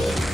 It.